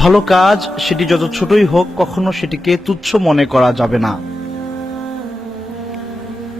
ভালো কাজ সেটি যত ছোটই হোক, কখনো সেটিকে তুচ্ছ মনে করা যাবে না।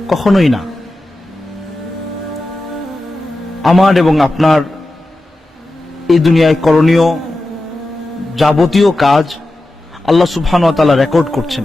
কখনোই না। আমার এবং আপনার এই দুনিয়ায় করণীয় যাবতীয় কাজ আল্লাহ সুবহান তালা রেকর্ড করছেন।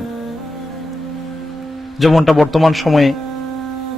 যেমনটা বর্তমান সময়ে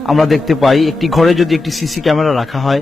আমরা দেখতে পাই, একটি ঘরে যদি একটি সিসি ক্যামেরা রাখা হয়,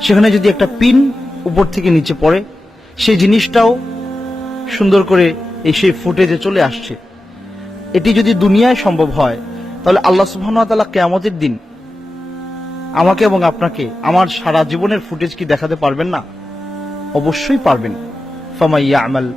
সেখানে যদি একটা পিন উপর থেকে নিচে পড়ে, সেই জিনিসটাও সুন্দর করে এই সেই ফুটেজে চলে আসছে। এটি যদি দুনিয়ায় সম্ভব হয়, তাহলে আল্লাহ সুবহান তালা কেয়ামতের দিন আমাকে এবং আপনাকে আমার সারা জীবনের ফুটেজ কি দেখাতে পারবেন না? অবশ্যই পারবেন। ফামাইয়া আমাল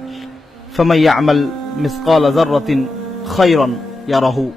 ফামাইয়া আমাল মিসকাল আজাররাতিন খৈরন ইয়ারাহু।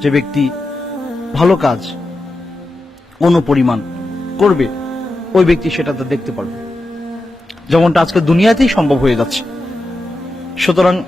যে ব্যক্তি ভালো কাজ, অনুপরিমাণ করবে, ওই ব্যক্তি সেটা দেখতে পারবে। যেমনটা আজকে দুনিয়াতেই সম্ভব হয়ে যাচ্ছে। সুতরাং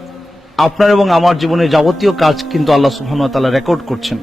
আপনার এবং আমার জীবনের যাবতীয় কাজ কিন্তু আল্লাহ তাআলা রেকর্ড করছেন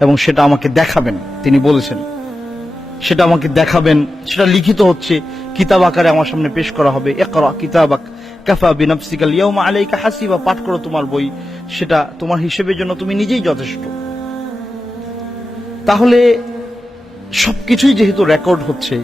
এবং সেটা আমাকে দেখাবেন, তিনি বলেছেন। সেটা আমাকে দেখাবেন, সেটা লিখিত হচ্ছে, কিতাব আকারে আমার সামনে পেশ করা হবে। হাসিবা, পাঠ করো তোমার বই, সেটা তোমার হিসেবের জন্য তুমি নিজেই যথেষ্ট। তাহলে সবকিছুই যেহেতু রেকর্ড হচ্ছে,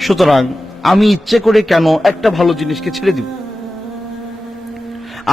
সুতরাং আমি ইচ্ছে করে কেন একটা ভালো জিনিসকে ছেড়ে দিব?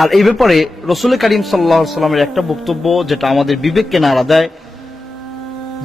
আর এই ব্যাপারে রসুল করিম সাল্লাহ সাল্লামের একটা বক্তব্য যেটা আমাদের বিবেককে নাড়া দেয়,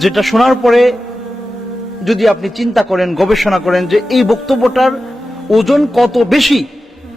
যেটা শোনার পরে যদি আপনি চিন্তা করেন, গবেষণা করেন যে এই বক্তব্যটার ওজন কত বেশি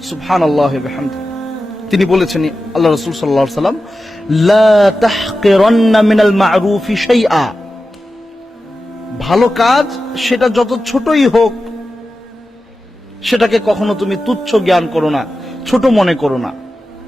সুবহান আল্লাহ তিনি বলেছেন, আল্লাহ রসুল সাল্লাহ সাল্লাম ভালো কাজ সেটা যত ছোটই হোক, সেটাকে কখনো তুমি তুচ্ছ জ্ঞান করো না, ছোট মনে করো না।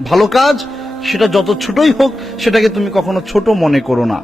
ভালো কাজ, সেটা যত ছোটই হোক, সেটাকে তুমি কখনো ছোট মনে করো না।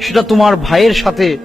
সেটা তোমার ভাইয়ের সাথে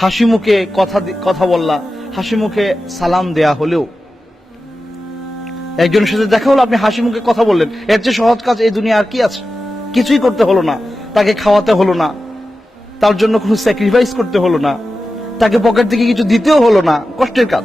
হাসি মুখে কথা কথা বললা, হাসি মুখে সালাম দেয়া হলেও। একজনের সাথে দেখা হলো, আপনি হাসি মুখে কথা বললেন। এর চেয়ে সহজ কাজ এই দুনিয়া আর কি আছে? কিছুই করতে হলো না, তাকে খাওয়াতে হলো না, তার জন্য কোনো স্যাক্রিফাইস করতে হলো না। তাকে পকেট থেকে কিছু দিতেও হলো না। কষ্টের কাজ।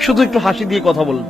শুধু একটু হাসি দিয়ে কথা বললেন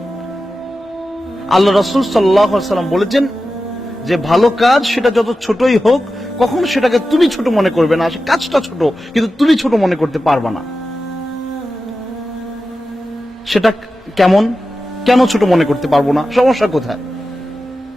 আল্লাহ রসুল সাল্লাম বলেছেন যে, ভালো কাজ সেটা যত ছোটই হোক, কখনো সেটাকে তুমি ছোট মনে করবে না। সে কাজটা ছোট, কিন্তু তুমি ছোট মনে করতে পারবা না। সেটা কেমন? কেন ছোট মনে করতে পারব না? সমস্যা কোথায়?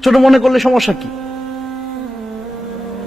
ছোট মনে করলে সমস্যা কি?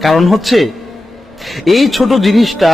কারণ হচ্ছে, এই ছোট জিনিসটা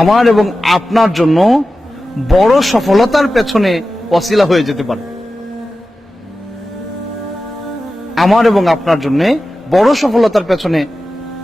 আমার এবং আপনার জন্য বড় সফলতার পেছনে অশিলা হয়ে যেতে পারে। আমার এবং আপনার জন্য বড় সফলতার পেছনে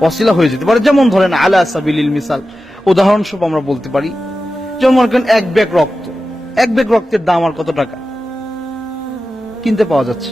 অশিলা হয়ে যেতে পারে। যেমন ধরেন, আলা সাবিলিল মিসাল। উদাহরণস্বরূপ আমরা বলতে পারি, যেমন মনে করেন, এক ব্যাগ রক্ত। এক ব্যাগ রক্তের দাম আর কত টাকা? কিনতে পাওয়া যাচ্ছে,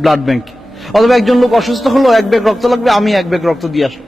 ব্লাড ব্যাংকে। অথবা একজন লোক অসুস্থ হলো, এক ব্যাগ রক্ত লাগবে, আমি এক ব্যাগ রক্ত দিয়ে আসলাম।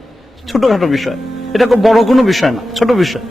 ছোটখাটো বিষয়। এটা খুব বড় কোনো বিষয় না, ছোট বিষয়।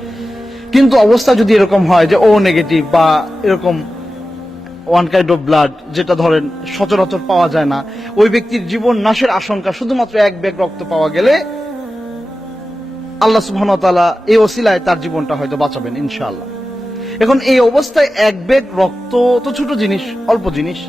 কিন্তু অবস্থা যদি এরকম হয় যে ও নেগেটিভ বা এরকম ওয়ান কাইন্ড অফ ব্লাড যেটা ধরেন সচরাচর পাওয়া যায় না, ওই ব্যক্তির জীবন নাশের আশঙ্কা শুধুমাত্র এক ব্যাগ রক্ত পাওয়া গেলে আল্লাহ সুবহান তাআলা এই ওসিলায় তার জীবনটা হয়তো বাঁচাবেন, ইনশাআল্লাহ। এখন এই অবস্থায় এক ব্যাগ রক্ত তো ছোট জিনিস, অল্প জিনিস।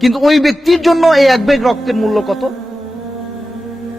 কিন্তু ওই ব্যক্তির জন্য এই এক ব্যাগ রক্তের মূল্য কত?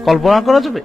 কল্পনা করা যাবে?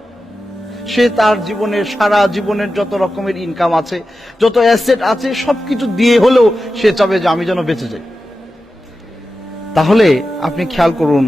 সে তার জীবনের সারা জীবনের যত রকমের ইনকাম আছে, যত অ্যাসেট আছে সব কিছু দিয়ে হলেও সে চাবে যে আমি যেন বেঁচে যাই। তাহলে আপনি খেয়াল করুন,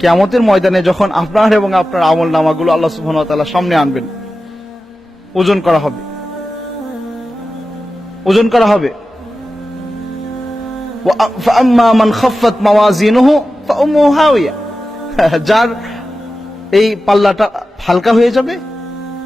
কেয়ামতের ময়দানে যখন আপনার এবং আপনার আমল নামাগুলো আল্লাহ সুবাহ সামনে আনবেন, ওজন করা হবে। ওজন করা হবে। হ্যাঁ, যার এই পাল্লাটা হালকা হয়ে যাবে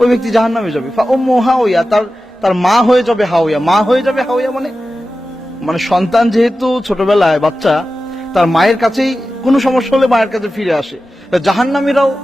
ওই ব্যক্তি জাহান নামে যাবে হাওয়া তার তার মা হয়ে যাবে হাওয়া মা হয়ে যাবে হাওয়া মানে? মানে সন্তান যেহেতু ছোটবেলায় বাচ্চা, তার মায়ের কাছেই কোনো সমস্যা হলে মায়ের কাছে ফিরে আসে। জাহান্নামীরাও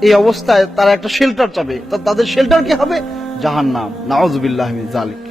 এই অবস্থায় তারা একটা শেল্টার চাবে। তাদের শেল্টার কি হবে? জাহান্নাম। নাউজুবিল্লাহ মিন জালিক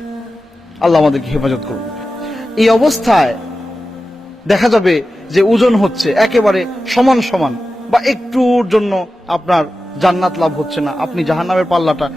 আল্লাহ আমাদেরকে হেফাজত করুন। এই অবস্থায় দেখা যাবে যে ওজন হচ্ছে একেবারে সমান সমান বা একটুর জন্য আপনার জান্নাত লাভ হচ্ছে না। আপনি জাহান্নামের পাল্লাটা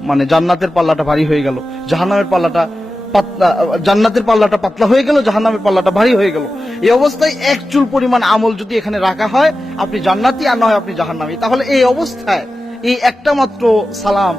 মানে জান্নাতের পাল্লাটা ভারী হয়ে গেল। জাহান্নামের পাল্লাটা পাতলা, জান্নাতের পাল্লাটা পাতলা হয়ে গেল, জাহান্নামের পাল্লাটা ভারী হয়ে গেল। এই অবস্থায় এক চুল পরিমাণ আমল যদি এখানে রাখা হয়, আপনি জান্নাতি আর না হয় আপনি জাহান্নামি। তাহলে এই অবস্থায় এই একটা মাত্র সালাম,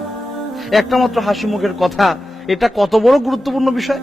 একটা মাত্র হাসি মুখের কথা, এটা কত বড় গুরুত্বপূর্ণ বিষয়?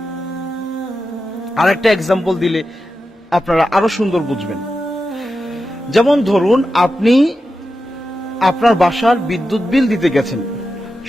আর একটা এক্সাম্পল দিলে আপনারা আরও সুন্দর বুঝবেন। যেমন ধরুন, আপনি আপনার বাসার বিদ্যুৎ বিল দিতে গেছেন।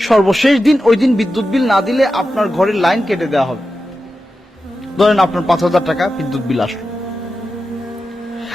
সর্বশেষ দিন ওই দিন বিদ্যুৎ বিল না দিলে আপনার ঘরের লাইন কেটে দেওয়া হবে। ধরেন আপনার পাঁচ হাজার টাকা বিদ্যুৎ বিল আসলো।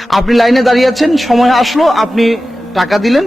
আপনি লাইনে দাঁড়িয়ে আছেন, সময় আসলো, আপনি টাকা দিলেন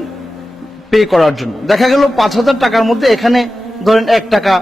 পে করার জন্য। দেখা গেল পাঁচ হাজার টাকার মধ্যে এখানে ধরেন এক টাকা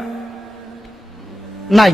নাই,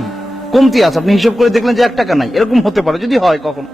কমতি আছে। আপনি হিসাব করে দেখলেন যে এক টাকা নাই। এরকম হতে পারে, যদি হয় কখন।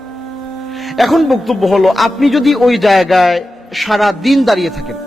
এখন বক্তব্য হলো, আপনি যদি ওই জায়গায় সারা দিন দাঁড়িয়ে থাকেন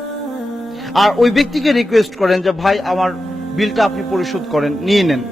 আর ওই ব্যক্তিকে রিকোয়েস্ট করেন যে, ভাই, আমার বিলটা আপনি পরিশোধ করেন, নিয়ে নেন।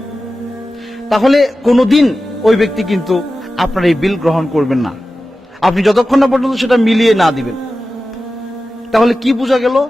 তাহলে কোনোদিন ওই ব্যক্তি কিন্তু আপনার এই বিল গ্রহণ করবেন না। আপনি যতক্ষণ না পর্যন্ত সেটা মিলিয়ে না দিবেন। তাহলে কি বোঝা গেল?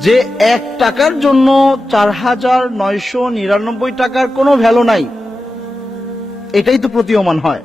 যে এক টাকার জন্য চার হাজার নয়শো নিরানব্বই টাকার কোনো ভ্যালু নাই। এটাই তো প্রতীয়মান হয়।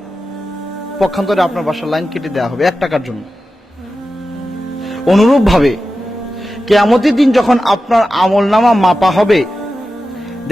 পক্ষান্তরে আপনার বাসার লাইন কেটে দেওয়া হবে এক টাকার জন্য। অনুরূপ কেয়ামতের দিন যখন আপনার আমল নামা মাপা হবে,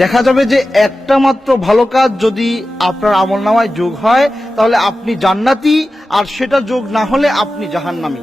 দেখা যাবে যে একটা মাত্র ভালো কাজ যদি আপনার আমল নামায় যোগ হয়, তাহলে আপনি জান্নাতি, আর সেটা যোগ না হলে আপনি জাহান্নামী।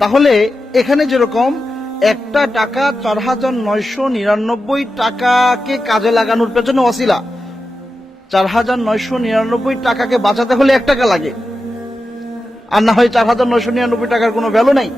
তাহলে এখানে যেরকম একটা টাকা চার হাজার নয়শো নিরানব্বই টাকাকে কাজে লাগানোর পেছনে অসিলা চার হাজার নয়শো নিরানব্বই টাকাকে বাঁচাতে হলে এক টাকা লাগে। আর না হয় চার হাজার নয়শো নিরানব্বই টাকার কোনো ভ্যালু নাই।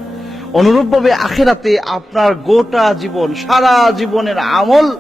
অনুরূপভাবে আখেরাতে আপনার গোটা জীবন, সারা জীবনের আমল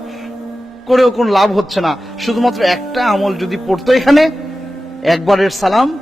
করেও কোনো লাভ হচ্ছে না। শুধুমাত্র একটা আমল যদি পড়তো এখানে, একবারের সালাম,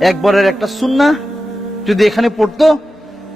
একবারের একটা সুন্না যদি এখানে পড়তো,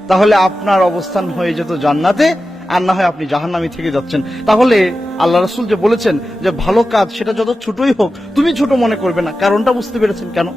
তাহলে আপনার অবস্থান হয়ে যেত জান্নাতে, আর না হয় আপনি জাহান্নামি থেকে যাচ্ছেন। তাহলে আল্লাহ রসুল যে বলেছেন যে ভালো কাজ সেটা যত ছোটই হোক, তুমি ছোট মনে করবে না। কারণটা বুঝতে পেরেছেন কেন?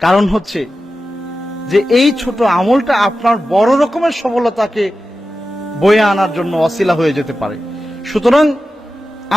কারণ হচ্ছে যে এই ছোট আমলটা আপনার বড় রকমের সফলতাকে বয়ে আনার জন্য অসিলা হয়ে যেতে পারে। সুতরাং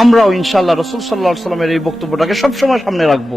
আমরাও ইনশাল্লাহ রসুল সাল্লাহ সাল্লামের এই বক্তব্যটাকে সবসময় সামনে রাখব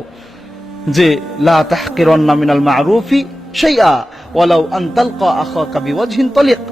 যে, লা তাহকিরান্না মিনাল মারুফি শাইআ ওয়ালাউ আন তালকা আখাকা বিওয়াজহিন তালিক।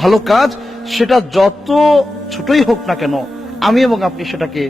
ভালো কাজ, সেটা যত ছোটই হোক না কেন, আমি এবং আপনি সেটাকে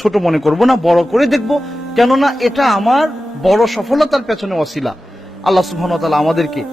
ছোট মনে করব না, বড় করে দেখব, কেননা এটা আমার বড় সফলতার পেছনে অসিলা আল্লাহ সুহান ওয়া আমাদেরকে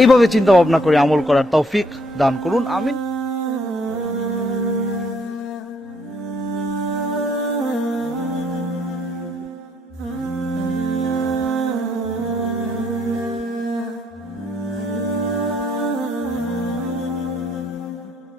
এইভাবে চিন্তা ভাবনা করে আমল করার তৌফিক দান করুন আমিন।